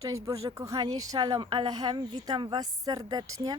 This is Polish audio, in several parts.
Szczęść Boże, kochani, Shalom Alechem, witam Was serdecznie.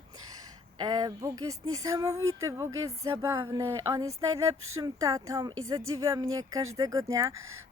E, Bóg jest niesamowity, Bóg jest zabawny, On jest najlepszym tatą i zadziwia mnie każdego dnia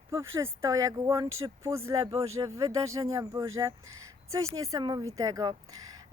poprzez to, jak łączy puzzle Boże, wydarzenia Boże, coś niesamowitego.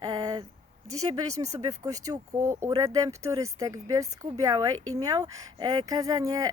E, Dzisiaj byliśmy sobie w kościółku u Redemptorystek w Bielsku Białej i miał e, kazanie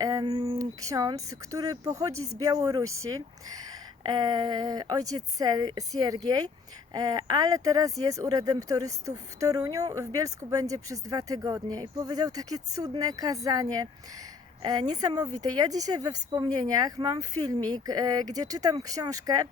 ksiądz, który pochodzi z Białorusi ojciec Ser- Siergiej, e, ale teraz jest u redemptorystów w Toruniu, w Bielsku będzie przez dwa tygodnie i powiedział takie cudne kazanie. E, niesamowite. Ja dzisiaj we wspomnieniach mam filmik, e, gdzie czytam książkę, e,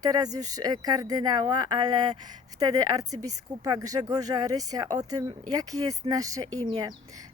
teraz już e, kardynała, ale wtedy arcybiskupa Grzegorza Rysia o tym, jakie jest nasze imię.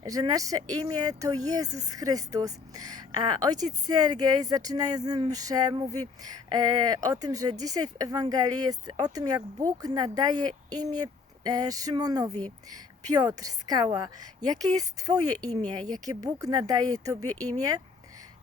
Że nasze imię to Jezus Chrystus. A ojciec Siergiej, zaczynając mszę, mówi e, o tym, że dzisiaj w Ewangelii jest o tym, jak Bóg nadaje imię e, Szymonowi. Piotr, skała. Jakie jest Twoje imię? Jakie Bóg nadaje Tobie imię?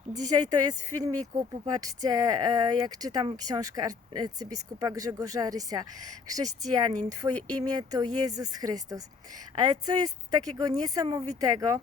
Dzisiaj to jest w filmiku, popatrzcie, e, jak czytam książkę arcybiskupa Grzegorza Rysia. Chrześcijanin, Twoje imię to Jezus Chrystus. Ale co jest takiego niesamowitego?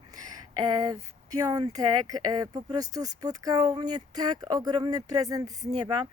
E, W piątek e, po prostu spotkało mnie tak ogromny prezent z nieba.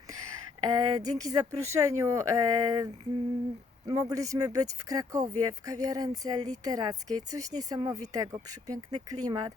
Dzięki zaproszeniu mogliśmy być w Krakowie, w kawiarence literackiej. Coś niesamowitego, przepiękny klimat.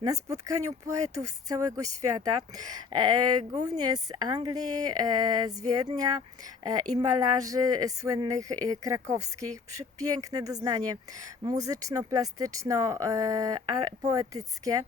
Na spotkaniu poetów z całego świata, e, głównie z Anglii, e, z Wiednia e, i malarzy słynnych krakowskich. Przepiękne doznanie muzyczno-plastyczno-poetyckie.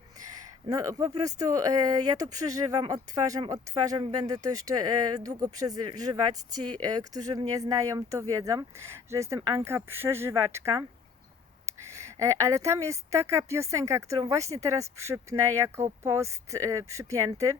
No po prostu e, ja to przeżywam, odtwarzam, odtwarzam i będę to jeszcze e, długo przeżywać. Ci, e, którzy mnie znają, to wiedzą, że jestem Anka przeżywaczka. E, ale tam jest taka piosenka, którą właśnie teraz przypnę jako post e, przypięty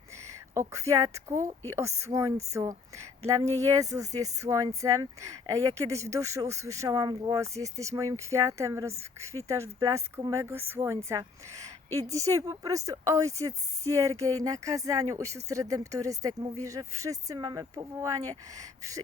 o kwiatku i o słońcu. Dla mnie Jezus jest słońcem. E, Ja kiedyś w duszy usłyszałam głos: Jesteś moim kwiatem, rozkwitasz w blasku mego słońca. I dzisiaj po prostu ojciec Siergiej na kazaniu u sióstr redemptorystek mówi, że wszyscy mamy powołanie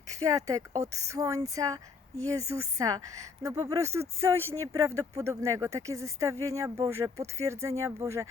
kwiatek od słońca Jezusa. No po prostu coś nieprawdopodobnego, takie zestawienia Boże, potwierdzenia Boże.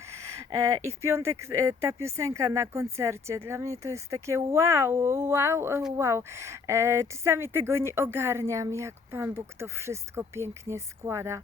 E, I w piątek e, ta piosenka na koncercie, dla mnie to jest takie wow, wow, wow. E, Czasami tego nie ogarniam, jak Pan Bóg to wszystko pięknie składa.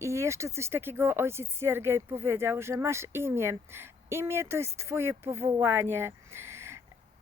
I jeszcze coś takiego ojciec Siergiej powiedział, że masz imię. Imię to jest Twoje powołanie.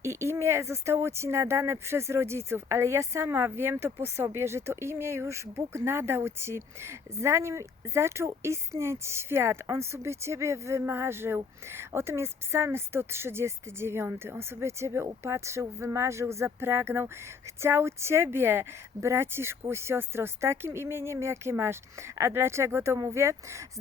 I imię zostało ci nadane przez rodziców, ale ja sama wiem to po sobie, że to imię już Bóg nadał ci. Zanim zaczął istnieć świat, On sobie ciebie wymarzył. O tym jest Psalm 139. On sobie ciebie upatrzył, wymarzył, zapragnął. Chciał ciebie, braciszku, siostro, z takim imieniem, jakie masz. A dlaczego to mówię? Z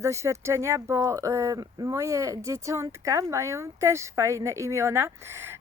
doświadczenia, bo e, moje dzieciątka mają też fajne imiona.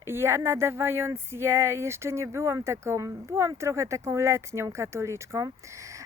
Ja nadawając je, jeszcze nie byłam taką, byłam trochę taką letnią katoliczką,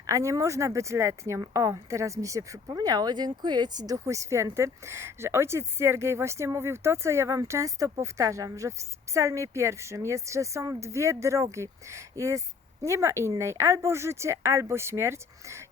a nie można być letnią. O, teraz mi się przypomniało, dziękuję Ci Duchu Święty, że ojciec Siergiej właśnie mówił to, co ja Wam często powtarzam, że w psalmie pierwszym jest, że są dwie drogi. Jest nie ma innej, albo życie, albo śmierć.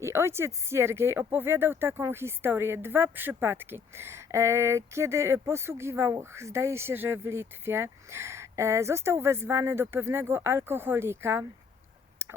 I ojciec Siergiej opowiadał taką historię, dwa przypadki. E, Kiedy posługiwał, zdaje się, że w Litwie, e, został wezwany do pewnego alkoholika,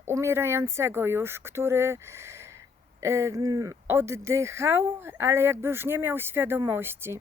umierającego już, który oddychał, ale jakby już nie miał świadomości.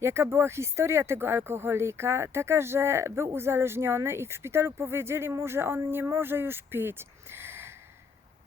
Jaka była historia tego alkoholika? Taka, że był uzależniony i w szpitalu powiedzieli mu, że on nie może już pić.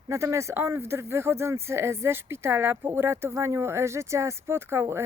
Natomiast on, wychodząc e, ze szpitala po uratowaniu e, życia, spotkał e,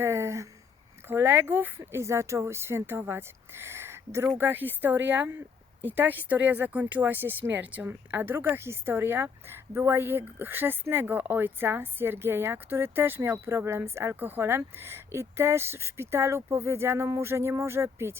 kolegów i zaczął świętować. Druga historia, i ta historia zakończyła się śmiercią, a druga historia była jego chrzestnego ojca, Siergieja, który też miał problem z alkoholem i też w szpitalu powiedziano mu, że nie może pić.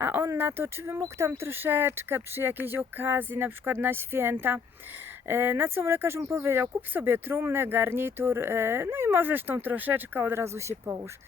A on na to, czy by mógł tam troszeczkę przy jakiejś okazji, na przykład na święta, E, Na co lekarz mu powiedział: kup sobie trumnę, garnitur, e, no i możesz tą troszeczkę od razu się połóż.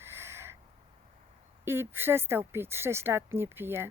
I przestał pić, 6 lat nie pije.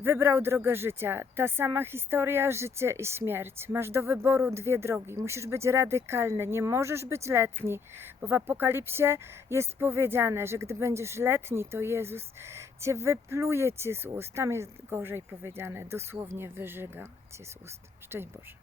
Wybrał drogę życia. Ta sama historia, życie i śmierć. Masz do wyboru dwie drogi. Musisz być radykalny, nie możesz być letni, bo w Apokalipsie jest powiedziane, że gdy będziesz letni, to Jezus cię wypluje cię z ust. Tam jest gorzej powiedziane, dosłownie wyżyga cię z ust. Szczęść Boże.